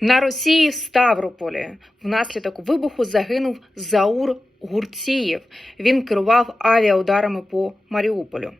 На Росії в Ставрополі внаслідок вибуху загинув Заур Гурцієв. Він керував авіаударами по Маріуполю.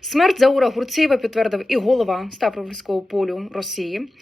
Смерть Заура Гурцієва підтвердив і голова Ставропольського полю Росії.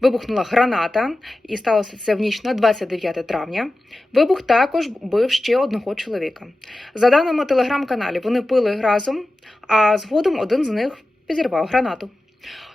Вибухнула граната, і сталося це в ніч на 29 травня. Вибух також бив ще одного чоловіка. За даними телеграм-каналів, вони пили разом, а згодом один з них підірвав гранату.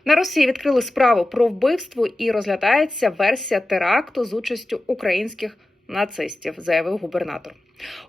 На Росії відкрили справу про вбивство і розглядається версія теракту з участю українських нацистів, заявив губернатор.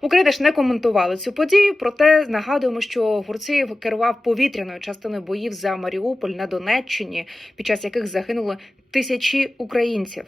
Україна ж не коментували цю подію, проте нагадуємо, що Гурцієв керував повітряною частиною боїв за Маріуполь на Донеччині, під час яких загинули тисячі українців.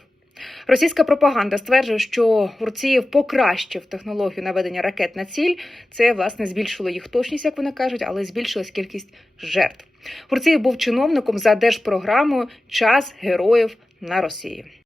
Російська пропаганда стверджує, що Гурцієв покращив технологію наведення ракет на ціль. Це власне збільшило їх точність, як вони кажуть, але збільшилась кількість жертв. Гурцієв був чиновником за держпрограмою Час героїв на Росії.